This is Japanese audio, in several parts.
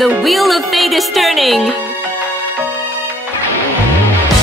The wheel of fate is turning!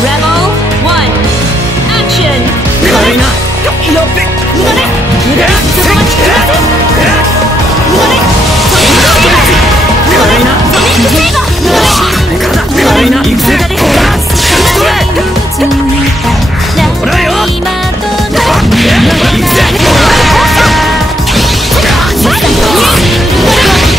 Rebel 1 Action! Coming up, yo! Yo! Yo! Yo!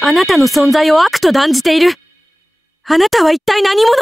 あなたの存在を悪と断じている。あなたは一体何者？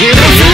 夢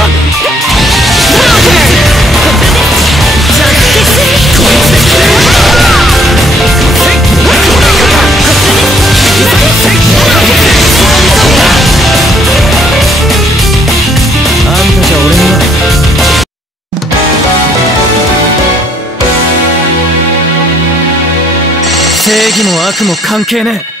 正義も悪も関係ねえ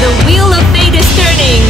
The wheel of fate is turning!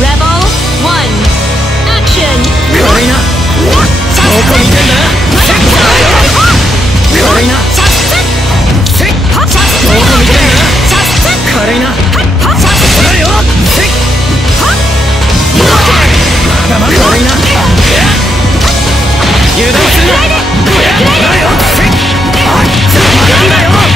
Rebel 1 Action! カリナ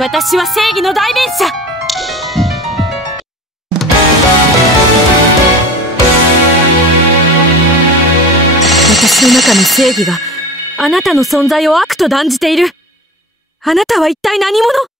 私は正義の代弁者。私の中の正義があなたの存在を悪と断じている。あなたは一体何者？